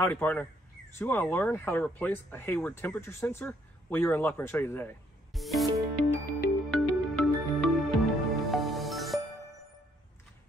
Howdy partner. So you want to learn how to replace a Hayward temperature sensor? Well, you're in luck. We're going to show you today.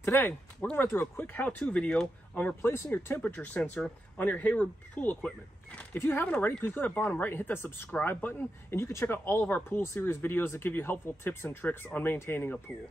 Today, we're going to run through a quick how-to video on replacing your temperature sensor on your Hayward pool equipment. If you haven't already, please go to the bottom right and hit that subscribe button, and you can check out all of our pool series videos that give you helpful tips and tricks on maintaining a pool.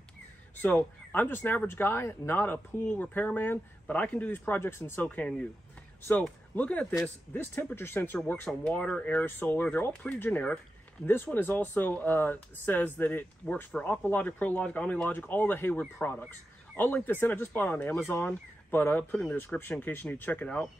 So I'm just an average guy, not a pool repairman, but I can do these projects and so can you. So looking at this, this temperature sensor works on water, air, solar. They're all pretty generic. This one is also uh, says that it works for Aqualogic, ProLogic, OmniLogic, all the Hayward products. I'll link this in. I just bought it on Amazon, but I'll put it in the description in case you need to check it out.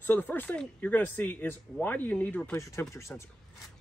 So the first thing you're going to see is why do you need to replace your temperature sensor?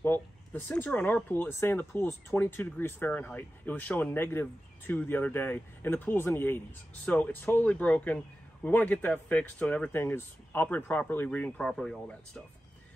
Well, the sensor on our pool is saying the pool is 22 degrees Fahrenheit. It was showing negative two the other day, and the pool's in the 80s. So it's totally broken. We want to get that fixed so everything is operating properly, reading properly, all that stuff.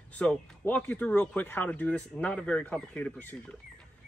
So walk you through real quick how to do this. Not a very complicated procedure.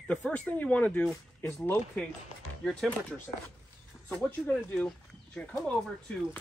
The first thing you want to do is locate your temperature sensor. So what you're going to do is you're going to come over to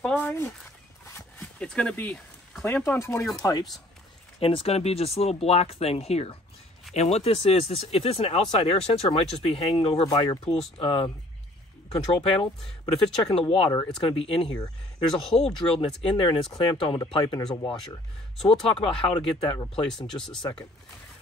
find, it's going to be clamped onto one of your pipes, and it's going to be this little black thing here. And what this is, this if this is an outside air sensor, it might just be hanging over by your pool uh, control panel. But if it's checking the water, it's going to be in here. There's a hole drilled and it's in there and it's clamped on with a pipe and there's a washer. So we'll talk about how to get that replaced in just a second.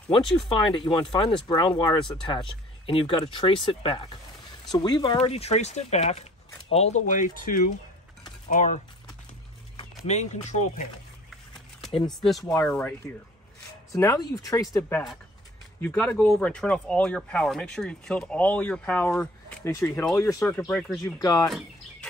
Once you find it, you want to find this brown wire that's attached and you've got to trace it back. So we've already traced it back all the way to our main control panel. And it's this wire right here. So now that you've traced it back, you've got to go over and turn off all your power. Make sure you've killed all your power. Make sure you hit all your circuit breakers you've got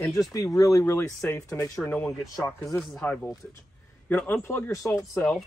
and just be really, really safe to make sure no one gets shocked because this is high voltage. You're to unplug your salt cell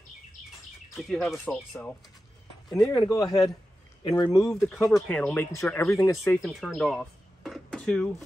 if you have a salt cell. And then you're to go ahead and remove the cover panel, making sure everything is safe and turned off to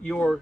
your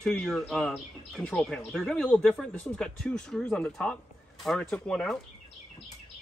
to your uh, control panel. They're to be a little different. This one's got two screws on the top. I already took one out.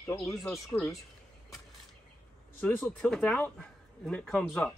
Don't lose those screws. So this will tilt out and it comes up.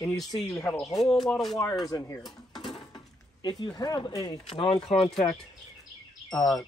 And you see you have a whole lot of wires in here. If you have a non-contact uh,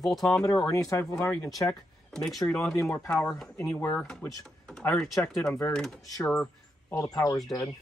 voltometer or any type of voltometer, you can check. Make sure you don't have any more power anywhere, which I already checked it. I'm very sure all the power is dead.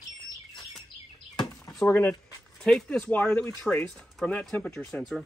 So we're gonna take this wire that we traced from that temperature sensor.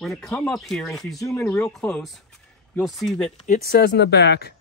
We're gonna come up here, and if you zoom in real close, you'll see that it says in the back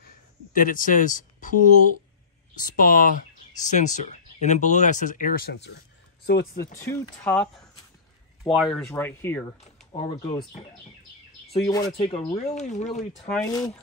that it says pool spa sensor. And then below that says air sensor. So it's the two top wires right here are what goes to that. So you want to take a really, really tiny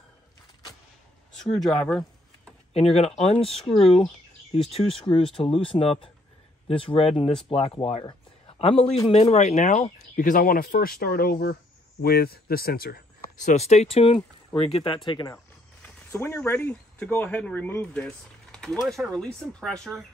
screwdriver and you're going to unscrew these two screws to loosen up this red and this black wire. I'm going to leave them in right now because I want to first start over with the sensor. So stay tuned. We're going to get that taken out. So when you're ready to go ahead and remove this, you want to try to release some pressure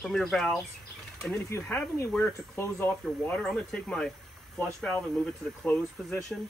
from your valves. And then if you have anywhere to close off your water, I'm going to take my flush valve and move it to the closed position.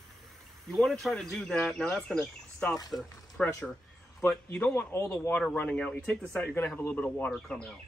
You want to try to do that. Now that's going to stop the pressure, but you don't want all the water running out. You take this out, you're going to have a little bit of water come out.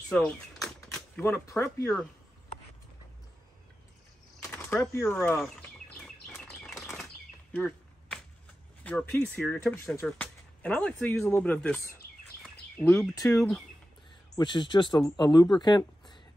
So you want to prep your prep your uh, your your piece here, your temperature sensor, and I like to use a little bit of this lube tube, which is just a, a lubricant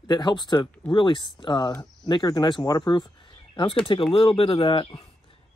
that helps to really uh, make everything nice and waterproof. And I'm just gonna take a little bit of that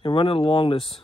and run it along this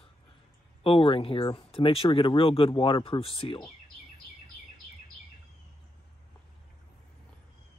O-ring here to make sure we get a real good waterproof seal.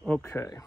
Okay.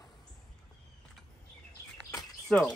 So,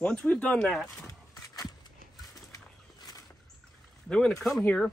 once we've done that, then we're going to come here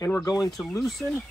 and we're going to loosen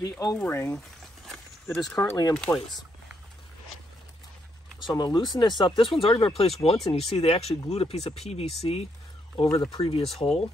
the O-ring that is currently in place. So I'm going to loosen this up. This one's already been replaced once, and you see they actually glued a piece of PVC over the previous hole.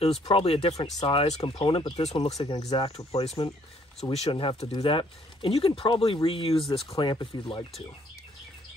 It was probably a different size component, but this one looks like an exact replacement, so we shouldn't have to do that. And you can probably reuse this clamp if you'd like to.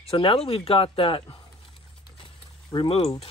So now that we've got that removed,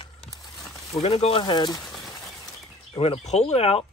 we're going to go ahead and we're going to pull it out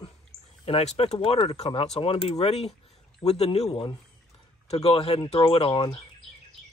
and I expect water to come out. So I want to be ready with the new one to go ahead and throw it on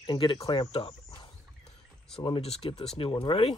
and get it clamped up. So let me just get this new one ready.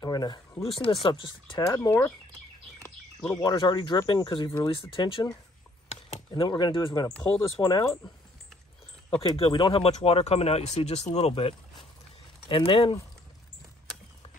And we're gonna loosen this up just a tad more. A little water's already dripping because we've released the tension. And then what we're gonna do is we're gonna pull this one out. Okay, good. We don't have much water coming out. You see just a little bit. And then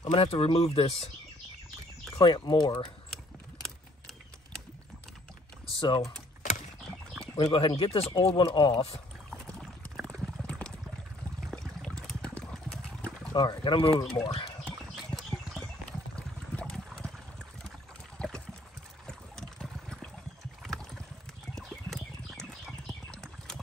I'm gonna have to remove this clamp more. So we're gonna go ahead and get this old one off. All right, gotta move it more.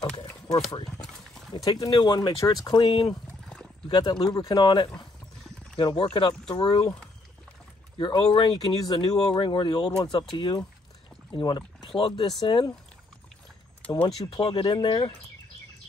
Okay, we're free. You take the new one, make sure it's clean. You got that lubricant on it. You're gonna work it up through your O-ring. You can use the new O-ring or the old one, it's up to you. And you wanna plug this in. And once you plug it in there,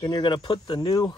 then you're gonna put the new,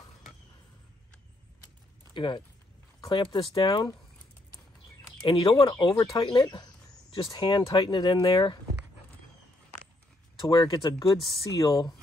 you're gonna clamp this down. And you don't wanna over tighten it, just hand tighten it in there to where it gets a good seal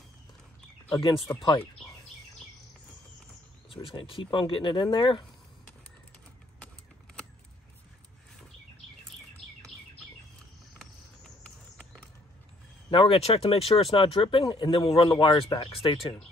against the pipe. So we're just gonna keep on getting it in there. Now we're gonna check to make sure it's not dripping and then we'll run the wires back. Stay tuned.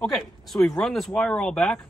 Okay, so we've run this wire all back.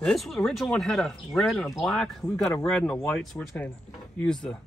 Now this original one had a red and a black. We've got a red and a white, so we're just gonna use the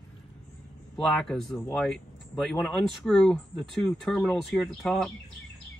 black as the white but you want to unscrew the two terminals here at the top.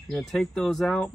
You're to take those out.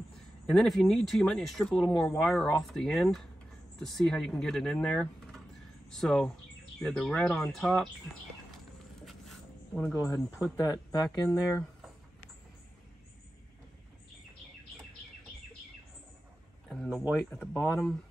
And then if you need to, you might need to strip a little more wire off the end to see how you can get it in there. So we had the red on top. I want to go ahead and put that back in there. And then the white at the bottom.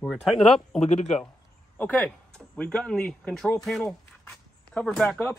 We're to tighten it up and we're good to go. Okay, we've gotten the control panel covered back up,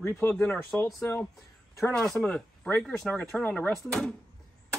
replugged in our salt cell, turn on some of the breakers. Now we're gonna turn on the rest of them.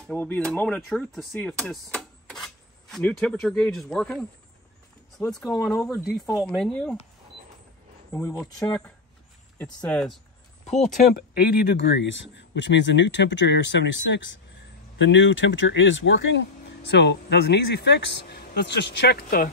It will be the moment of truth to see if this new temperature gauge is working. So let's go on over default menu and we will check. It says pool temp 80 degrees, which means the new temperature here is 76. The new temperature is working. So that was an easy fix. Let's just check the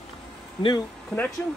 new connection.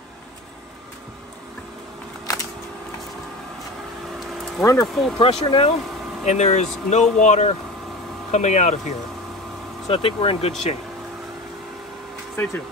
We're under full pressure now, and there is no water coming out of here. So I think we're in good shape. Stay tuned.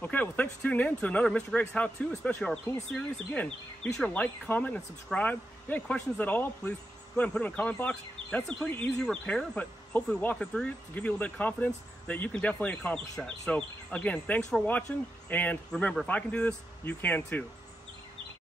Okay, well thanks for tuning in to another Mr. Greg's How To, especially our pool series. Again, be sure to like, comment, and subscribe. If you have any questions at all, please go ahead and put them in the comment box. That's a pretty easy repair, but hopefully walk it through to give you a little bit of confidence that you can definitely accomplish that. So again, thanks for watching, and remember, if I can do this, you can too.